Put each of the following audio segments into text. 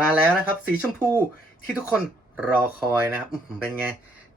มาแล้วนะครับ สีชมพูที่ทุกคนรอคอยนะครับเป็นไง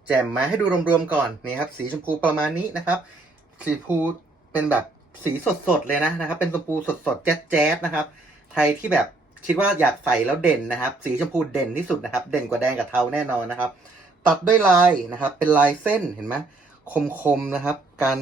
แจ่มมาให้ดูรวมๆก่อนนี่ครับ สีชมพูประมาณนี้นะครับ สีชมพูเป็นแบบสีสดๆเลยนะนะครับ เป็นชมพูสดๆแจ๊ดๆนะครับ ใครที่แบบคิดว่าอยากใส่แล้วเด่นนะครับ สีชมพูเด่นที่สุดนะครับ เด่นกว่าแดงกับเทาแน่นอนนะครับ ตัดด้วยลายนะครับ เป็นลายเส้นเห็นไหมคมๆนะครับ การ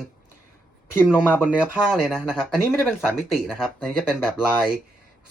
พิมพ์ลงมาบนเนื้อผ้าเลยนะนะครับ อันนี้ไม่ได้เป็นสามมิตินะครับ อันนี้จะเป็นแบบลาย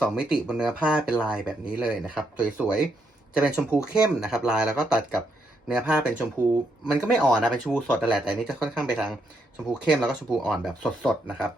สองมิติบนเนื้อผ้าเป็นลายแบบนี้เลยนะครับ สวยๆ จะเป็นชมพูเข้มนะครับ ลายแล้วก็ตัดกับเนื้อผ้าเป็นชมพู มันก็ไม่อ่อนนะ เป็นชมพูสดนั่แหละแต่อันนี้จะค่อนข้างไปทางชมพูเข้มแล้วก็ชมพูอ่อนแบบสดๆนะครับ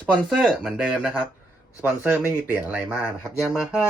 สปอนเซอร์เหมือนเดิมนะครับสปอนเซอร์ไม่มีเปลี่ยนอะไรมากนะครับยามาฮ่า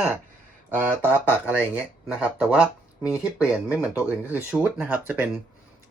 ตาปักอะไรอย่างเงี้ยนะครับ แต่ว่ามีที่เปลี่ยนไม่เหมือนตัวอื่นก็คือชุดนะครับ จะเป็น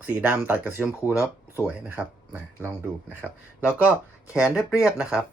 สีดำตัดกับสีชมพูแล้วสวยนะครับมาลองดูนะครับ แล้วก็แขนเรียบๆนะครับ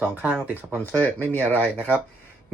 สองข้างติดสปอนเซอร์ไม่มีอะไรนะครับ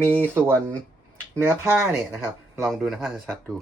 มีส่วนเนื้อผ้าเนี่ยนะครับ ลองดูนื้อผ้าชัดๆดู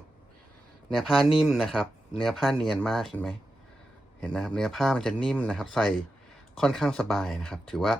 เนื้อผ้านิ่มนะครับ เนื้อผ้าเนียนมากเห็นไหมเห็นนะครับ เนื้อผ้ามันจะนิ่มนะครับ ใส่ค่อนข้างสบายนะครับ ถือว่า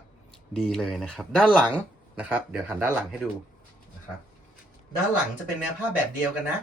ดีเลยนะครับ ด้านหลังนะครับ เดี๋ยวหันด้านหลังให้ดูนะครับ ด้านหลังจะเป็นเนื้อผ้าแบบเดียวกันนะ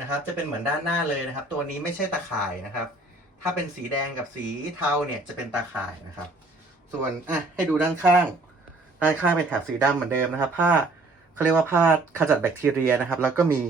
นะครับ จะเป็นเหมือนด้านหน้าเลยนะครับ ตัวนี้ไม่ใช่ตาข่ายนะครับ ถ้าเป็นสีแดงกับสีเทาเนี่ยจะเป็นตาข่ายนะครับ ส่วนอะให้ดูด้านข้าง ด้านข้างเป็นแถบสีดำเหมือนเดิมนะครับ ผ้าเขาเรียกว่าผ้าขจัดแบคทีเรียนะครับ แล้วก็มี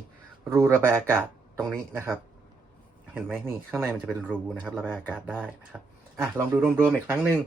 รูระบายอากาศตรงนี้นะครับ เห็นไหมนี่ข้างในมันจะเป็นรูนะครับ ระบายอากาศได้นะครับอะลองดูรวมๆอีกครั้งหนึ่ง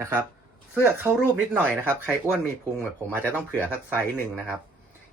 นะครับ เสื้อเข้ารูปนิดหน่อยนะครับ ใครอ้วนมีพุงแบบผมอาจจะต้องเผื่อสักไซส์หนึ่งนะครับ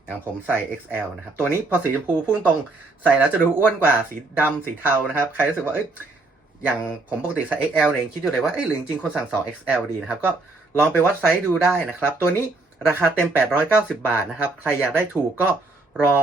อย่างผมใส่ XL นะครับ ตัวนี้พอสีชมพูพุ่งตรงใส่แล้วจะดูอ้วนกว่าสีดำสีเทานะครับ ใครรู้สึกว่าเอ้ย อย่างผมปกติใส่ XL เนี่ยคิดอยู่เลยว่าเอ้ยหรือจริงๆคนสั่ง 2 XL ดีนะครับ ก็ลองไปวัดไซส์ดูได้นะครับ ตัวนี้ราคาเต็ม 890 บาทนะครับ ใครอยากได้ถูกก็รอ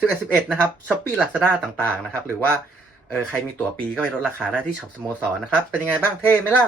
11 11 นะครับช้อปปี้ลาซาด้าต่างๆนะครับ หรือว่าเออใครมีตั๋วปีก็ไปลดราคาได้ที่ช็อปสโมสรนะครับ เป็นยังไงบ้างเท่ไหมล่ะ